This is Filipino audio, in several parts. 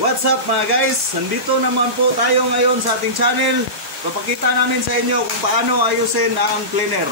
What's up mga guys? Nandito naman po tayo ngayon sa ating channel. Papakita namin sa inyo kung paano ayusin ang cleaner.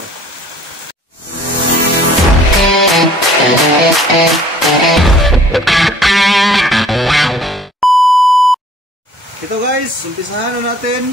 Ito guys, umpisahan na natin.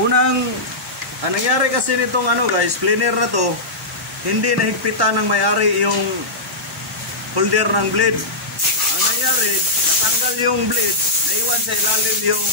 Unang, ang nangyari kasi nitong ano guys, cleaner na to, hindi nahigpitan ng may-ari yung holder ng blade. Ang nangyari, natanggal yung blade, naiwan sa ilalim yung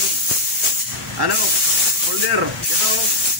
ano, holder. Ito,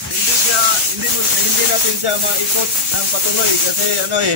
hindi siya, hindi, hindi natin siya maikot ng patuloy kasi ano eh,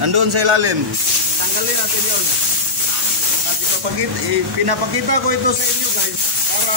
andun sa ilalim. Tanggalin natin yun. At ipapakita, eh, pinapakita ko ito sa inyo guys para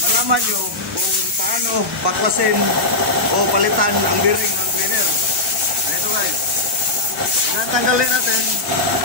malaman nyo kung paano baklasin o palitan ang bearing ng trainer. Ito guys. Natanggalin natin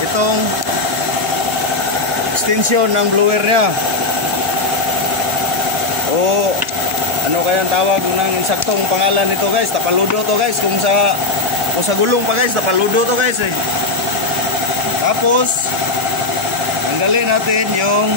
itong extension ng blower niya. O ano kaya ang tawag ng saktong pangalan nito guys? Tapaludo to guys. Kung sa kung sa gulong pa guys, tapaludo to guys eh. Tapos tanggalin natin yung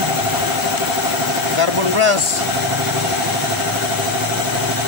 carbon brush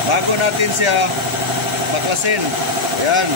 bago natin siya baklasin. Ayan.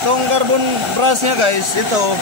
Itong carbon brush niya guys, ito,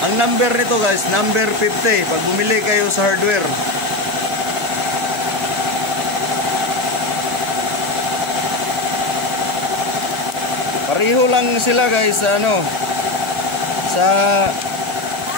ang number nito guys, number 50. Pag bumili kayo sa hardware. Pareho lang sila guys sa ano, sa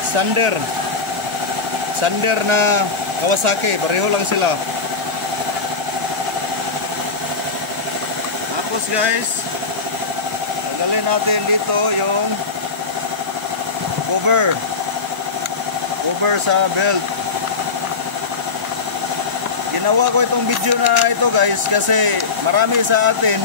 sander. Sander na Kawasaki, pareho lang sila. Tapos guys, tanggalin natin dito yung cover. Cover sa belt. Ginawa ko itong video na ito guys kasi marami sa atin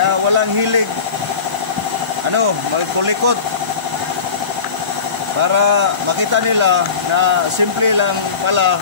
na walang hilig ano, magpulikot para makita nila na simple lang pala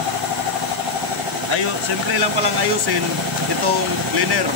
ayo simple lang palang ayusin itong cleaner.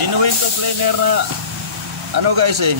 Genuine to cleaner na ano guys eh.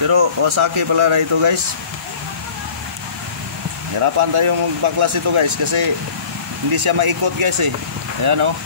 Pero Osaki pala na ito guys. Hirapan tayo magbaklas ito guys kasi hindi siya maikot guys eh. Ayan oh.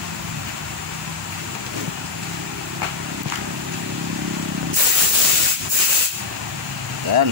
Ayan.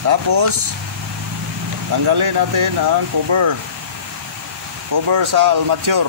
Tapos, tanggalin natin ang cover. Cover sa almature.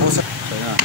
Pusa. So, yan.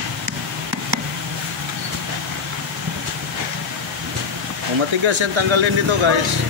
Kung matigas yan tanggalin dito guys.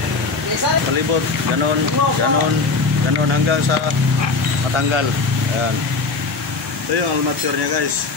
Palibot. Ganon. Ganon. Ganon hanggang sa matanggal. Ayan. Ito yung armature niya guys.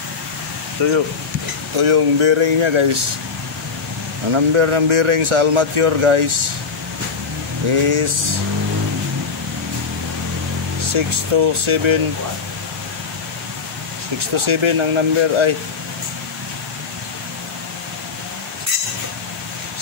Ito yung, ito yung bearing niya guys. Ang number ng bearing sa armature guys is 6 to 7 6 to 7 ang number ay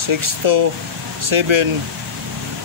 6 to 7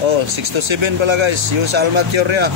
oh 6 to 7 pala guys. Yung sa armature niya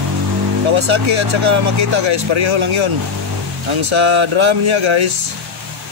Kawasaki at saka Makita guys. Pareho lang yon ang sa drum niya guys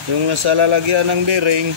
yung sa lalagyan ng bearing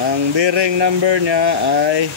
ang bearing number niya ay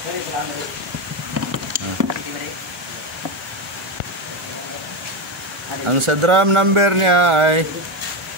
Ang sa drum number niya ay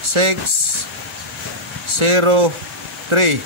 603.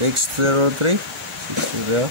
603. 60.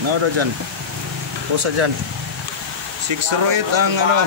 No, do dyan. Pusa dyan. 608 ang ano.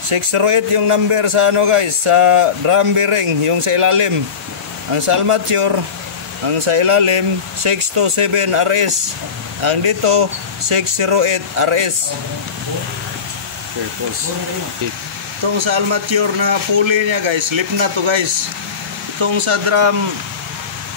608 yung number sa ano guys, sa drum bearing, yung sa ilalim. Ang sa armature, ang sa ilalim, 627 RS. Ang dito, 608 RS. Okay, pause. Itong sa Almature na pulley niya guys, slip nut to guys. Itong sa drum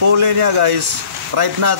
pulley niya guys, right nut.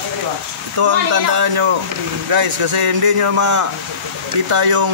Ito ang tandaan nyo guys kasi hindi nyo makita yung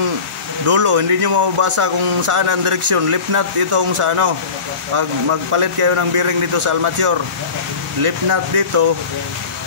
dulo, hindi nyo mababasa kung saan ang direksyon. Lip nut itong sa ano, pag magpalit kayo ng bearing dito sa Almature. Lip nut dito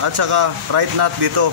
at saka right nut dito.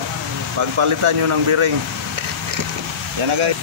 Pagpalitan nyo ng bearing. Yan na guys.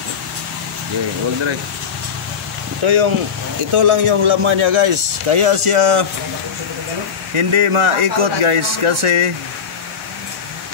Okay, hold direct. Ito yung ito lang yung laman niya guys. Kaya siya hindi maikot guys kasi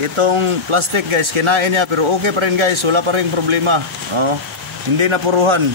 itong plastic guys kinain niya pero okay pa rin guys. Wala pa rin problema. Oh, hindi napuruhan.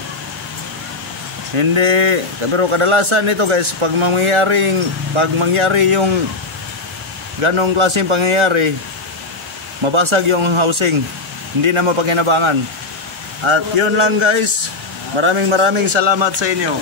Hindi pero kadalasan nito guys pag mangyaring pag mangyari yung ganong klaseng pangyayari mabasag yung housing. Hindi na mapaginabangan at yun lang guys maraming maraming salamat sa inyo